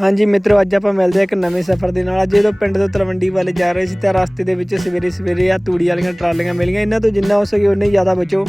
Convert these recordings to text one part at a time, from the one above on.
ਹਾਂਜੀ ਮਿੱਤਰੋ, ਅੱਜ ਆਪਾਂ ਮਿਲਦੇ ਆ ਇੱਕ ਨਵੇਂ ਸਫ਼ਰ ਦੇ ਨਾਲ। ਅੱਜ ਜਦੋਂ ਪਿੰਡ ਤੋਂ ਤਲਵੰਡੀ ਵੱਲ ਜਾ ਰਹੇ ਸੀ ਤਾਂ ਰਸਤੇ ਦੇ ਵਿੱਚ ਸਵੇਰੇ ਸਵੇਰੇ ਆ ਤੂੜੀ ਵਾਲੀਆਂ ਟਰਾਲੀਆਂ ਮਿਲੀਆਂ। ਇਹਨਾਂ ਤੋਂ ਜਿੰਨਾ ਹੋ ਸਕੇ ਉਨਾ ਹੀ ਜ਼ਿਆਦਾ ਬਚੋ।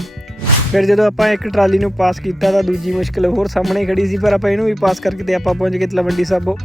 ਫਿਰ ਜਦੋਂ ਆਪਾਂ ਇੱਕ ਟਰਾਲੀ ਨੂੰ ਪਾਸ ਕੀਤਾ ਤਾਂ ਦੂਜੀ ਮੁਸ਼ਕਲ ਹੋਰ ਸਾਹਮਣੇ ਖੜੀ ਸੀ, ਪਰ ਆਪਾਂ ਇਹਨੂੰ ਵੀ ਪਾਸ ਕਰਕੇ ਤੇ ਆਪਾਂ ਪਹੁੰਚ ਗਏ ਤਲਵੰਡੀ ਸਾਬੋ।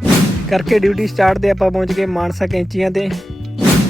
ਕਰਕੇ ਡਿਊਟੀ ਸਟਾਰਟ ਤੇ ਆਪਾਂ ਪਹੁੰਚ ਗਏ ਮਾਨਸਾ ਕੈਂਚੀਆਂ ਤੇ।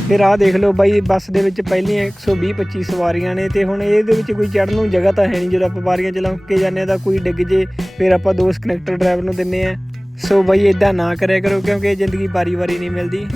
ਫਿਰ ਆਹ ਦੇਖ ਲਓ ਬਾਈ, ਬੱਸ ਦੇ ਵਿੱਚ ਪਹਿਲੀਆਂ 120 25 ਸਵਾਰੀਆਂ ਨੇ ਤੇ ਹੁਣ ਇਹਦੇ ਵਿੱਚ ਕੋਈ ਚੜ੍ਹਨ ਨੂੰ ਜਗ੍ਹਾ ਤਾਂ ਹੈ ਨਹੀਂ। ਜਦੋਂ ਆਪਾਂ ਬਾਰੀਆਂ ਚਲਾ ਕੇ ਜਾਂਦੇ ਆ ਤਾਂ ਕੋਈ ਡਿੱਗ ਜੇ, ਫਿਰ ਆਪਾਂ ਦੋਸਤ ਕਨੈਕਟਰ ਡਰਾਈਵਰ ਨੂੰ ਦਿੰਨੇ ਆ ਸੋ ਬਾਈ ਇਦਾਂ ਨਾ ਕਰਿਆ ਕਰੋ ਕਿਉਂਕਿ ਜ਼ਿੰਦਗੀ ਵਾਰੀ-ਵਾਰੀ ਨਹੀਂ ਮਿਲਦੀ।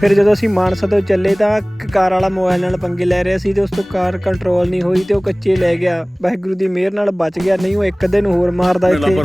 ਫਿਰ ਜਦੋਂ ਅਸੀਂ ਮਾਨਸਾ ਤੋਂ ਚੱਲੇ ਤਾਂ ਕਾਰ ਵਾਲਾ ਮੋਬਾਈਲ ਨਾਲ ਪੰਗੇ ਲੈ ਰਿਹਾ ਸੀ ਤੇ ਉਸ ਤੋਂ ਕਾਰ ਕੰਟਰੋਲ ਨਹੀਂ ਹੋਈ ਤੇ ਉਹ ਕੱਚੇ ਲੈ ਗਿਆ। ਵਾਹਿਗੁਰੂ ਦੀ ਮਿਹਰ ਨਾਲ ਬਚ ਗਿਆ। ਨਹੀਂ ਉਹ ਇੱਕ ਅੱਧੇ ਨੂੰ ਹੋਰ ਮਾਰਦਾ ਇੱਥੇ।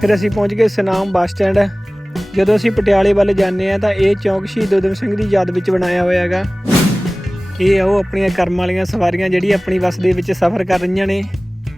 ਫਿਰ ਅਸੀਂ ਪਹੁੰਚ ਗਏ ਸਨਾਮ ਬੱਸ ਸਟੈਂਡ। ਜਦੋਂ ਅਸੀਂ ਪਟਿਆਲੇ ਵੱਲ ਜਾਂਦੇ ਆ ਤਾਂ ਇਹ ਚੌਂਕ ਸ਼ਹੀਦ ਊਧਮ ਸਿੰਘ ਦੀ ਯਾਦ ਵਿੱਚ ਬਣਾਇਆ ਹੋਇਆ ਹੈਗਾ। ਇਹ ਉਹ ਆਪਣੀਆਂ ਕਰਮ ਵਾਲੀਆਂ ਸਵਾਰੀਆਂ ਜਿਹੜੀ ਆਪਣੀ ਬੱਸ ਦੇ ਵਿੱਚ ਸਫ਼ਰ ਕਰ ਰਹੀਆਂ ਨੇ।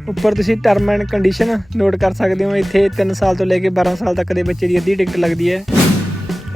ਉੱਪਰ ਤੁਸੀਂ ਟਰਮ ਐਂਡ ਕੰਡੀਸ਼ਨ ਨੋਟ ਕਰ ਸਕਦੇ ਹੋ। ਇੱਥੇ 3 ਸਾਲ ਤੋਂ ਲੈ ਕੇ 12 ਸਾਲ ਤੱਕ ਦੇ ਬੱਚੇ ਦੀ ਅੱਧੀ ਟਿਕਟ ਲੱਗਦੀ ਹੈ।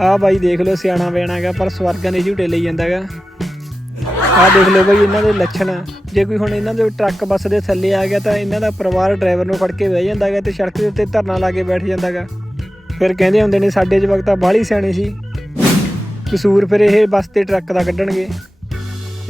ਆਹ ਬਾਈ ਦੇਖ ਲਓ, ਸਿਆਣਾ ਵੇਣਾ ਹੈਗਾ, ਪਰ ਸਵਰਗਾਂ ਦੇ ਝੂਟੇ ਲਈ ਜਾਂਦਾ ਹੈਗਾ। ਆਹ ਦੇਖ ਲਓ ਬਾਈ, ਇਹਨਾਂ ਦੇ ਲੱਛਣ। ਜੇ ਕੋਈ ਹੁਣ ਇਹਨਾਂ ਦੇ ਟਰੱਕ, ਬੱਸ ਦੇ ਥੱਲੇ ਆ ਗਿਆ ਤਾਂ ਇਹਨਾਂ ਦਾ ਪਰਿਵਾਰ ਡਰਾਈਵਰ ਨੂੰ ਫੜ ਕੇ ਬਹਿ ਜਾਂਦਾ ਹੈਗਾ ਤੇ ਸੜਕ ਦੇ ਉੱਤੇ ਧਰਨਾ ਲਾ ਕੇ ਬੈਠ ਜਾਂਦਾ ਹੈਗਾ। ਫਿਰ ਕਹਿੰਦੇ ਹੁੰਦੇ ਨੇ, ਸਾਡੇ ਜਵਾਕ ਤਾਂ ਬਾਹਲੀ ਸਿਆਣੇ ਸੀ। ਕਸੂਰ ਫਿਰ ਇਹ ਬੱਸ ਤੇ ਟਰੱਕ ਦਾ ਕੱਢਣਗੇ।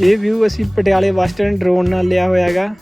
ਇਹ ਵਿਊ ਅਸੀਂ ਪਟਿਆਲੇ ਬੱਸ ਸਟੈਂਡ ਡਰੋਨ ਨਾਲ ਲਿਆ ਹੋਇਆ ਹੈਗਾ।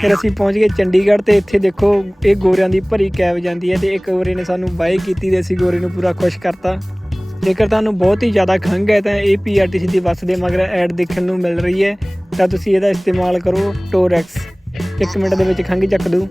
ਫਿਰ ਅਸੀਂ ਪਹੁੰਚ ਗਏ ਚੰਡੀਗੜ੍ਹ ਤੇ ਇੱਥੇ ਦੇਖੋ ਇਹ ਗੋਰਿਆਂ ਦੀ ਭਰੀ ਕੈਬ ਜਾਂਦੀ ਹੈ ਤੇ ਇੱਕ ਗੋਰੇ ਨੇ ਸਾਨੂੰ ਬਾਈ ਕੀਤੀ ਤੇ ਅਸੀਂ ਗੋਰੇ ਨੂੰ ਪੂਰਾ ਖੁਸ਼ ਕਰਤਾ। ਜੇਕਰ ਤੁਹਾਨੂੰ ਬਹੁਤ ਹੀ ਜ਼ਿਆਦਾ ਖੰਘ ਹੈ ਤਾਂ ਇਹ ਪੀਆਰਟੀਸੀ ਦੀ ਬੱਸ ਦੇ ਮਗਰ ਐਡ ਦੇਖਣ ਨੂੰ ਮਿਲ ਰਹੀ ਹੈ। ਤਾਂ ਤੁਸੀਂ ਇਹਦਾ ਇਸਤੇਮਾਲ ਕਰੋ ਟੋਰੈਕਸ ਇੱਕ ਮਿੰਟ ਦੇ ਵਿੱਚ ਖੰਘ ਚੱਕ ਦੂ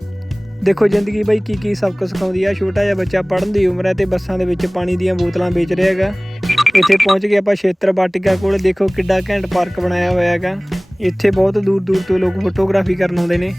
ਦੇਖੋ ਜ਼ਿੰਦਗੀ ਬਾਈ ਕੀ ਕੀ ਸਬਕ ਸਿਖਾਉਂਦੀ ਆ। ਛੋਟਾ ਜਿਹਾ ਬੱਚਾ ਪੜ੍ਹਨ ਦੀ ਉਮਰ ਹੈ ਤੇ ਬੱਸਾਂ ਦੇ ਵਿੱਚ ਪਾਣੀ ਦੀਆਂ ਬੋਤਲਾਂ ਵੇਚ ਰਿਹਾ ਹੈਗਾ। ਇੱਥੇ ਪਹੁੰਚ ਗਏ ਆਪਾਂ ਖੇਤਰ ਬਾਟਿਕਾ ਕੋਲ। ਦੇਖੋ ਕਿੱਡਾ ਘੈਂਟ ਪਾਰਕ ਬਣਾਇਆ ਹੋਇਆ ਹੈਗਾ। ਇੱਥੇ ਬਹੁਤ ਦੂਰ ਦੂਰ ਤੋਂ ਲੋਕ ਫੋਟੋਗ੍ਰਾਫੀ ਕਰਨ ਆਉਂਦੇ ਨੇ।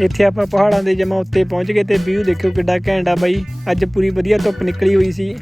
ਇੱਥੇ ਆਪਾਂ ਪਹਾੜਾਂ ਦੇ ਜਮਾ ਉੱਤੇ ਪਹੁੰਚ ਗਏ ਤੇ ਵਿਊ ਦੇਖੋ ਕਿੱਡਾ ਘੈਂਟ ਆ ਬਾਈ। ਅੱਜ ਪੂਰੀ ਵਧੀਆ ਧੁੱਪ ਨਿਕਲੀ ਹੋਈ ਸੀ।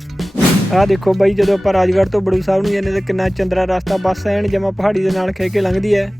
ਆਹ ਦੇਖੋ ਬਾਈ, ਜਦੋਂ ਆਪਾਂ ਰਾਜਗੜ੍ਹ ਤੋਂ ਬੜੂ ਸਾਹਿਬ ਨੂੰ ਜਾਂਦੇ ਤਾਂ ਕਿੰਨਾ ਚੰਦਰਾ ਰਸਤਾ, ਬੱਸ ਐਨ ਜਮਾ ਪਹਾੜੀ ਦੇ ਨਾਲ ਖੇ ਕੇ ਲੰਘਦੀ ਹੈ।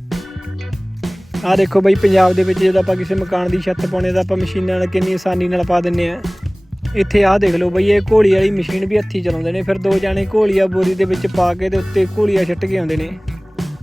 ਆਹ ਦੇਖੋ ਬਾਈ, ਪੰਜਾਬ ਦੇ ਵਿੱਚ ਜਦੋਂ ਆਪਾਂ ਕਿਸੇ ਮਕਾਨ ਦੀ ਛੱਤ ਪਾਉਣੇ ਤਾਂ ਆਪਾਂ ਮਸ਼ੀਨਾਂ ਨਾਲ ਕਿੰਨੀ ਆਸਾਨੀ ਨਾਲ ਪਾ ਦਿੰਨੇ ਆ ਇੱਥੇ ਆਹ ਦੇਖ ਲਓ ਬਈ, ਇਹ ਘੋਲੀ ਵਾਲੀ ਮਸ਼ੀਨ ਵੀ ਹੱਥੀ ਚਲਾਉਂਦੇ ਨੇ। ਫਿਰ ਦੋ ਜਾਣੇ ਘੋਲੀਆ ਬੋਰੀ ਦੇ ਵਿੱਚ ਪਾ ਕੇ ਤੇ ਉੱਤੇ ਘੋਲੀਆ ਛੱਟ ਕੇ ਆਉਂਦੇ ਨੇ।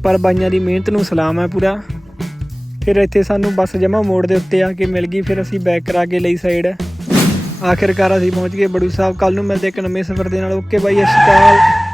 ਪਰ ਬਾਈਆਂ ਦੀ ਮਿਹਨਤ ਨੂੰ ਸਲਾਮ ਹੈ ਪੂਰਾ। ਫਿਰ ਇੱਥੇ ਸਾਨੂੰ ਬੱਸ ਜਮਾ ਮੋੜ ਦੇ ਉੱਤੇ ਆ ਕੇ ਮਿਲ ਗਈ। ਫਿਰ ਅਸੀਂ ਬੈਕ ਕਰਾ ਕੇ ਲਈ ਸਾਈਡ ਆਖਿਰਕਾਰ ਅਸੀਂ ਪਹੁੰਚ ਗਏ ਬੜੂ ਸਾਹਿਬ। ਕੱਲ ਨੂੰ ਮਿਲਦੇ ਇੱਕ ਨਵੇਂ ਸਫ਼ਰ ਦੇ ਨਾਲ। ਓਕੇ ਬਾਈ, ਸਤਿ ਸ਼੍ਰੀ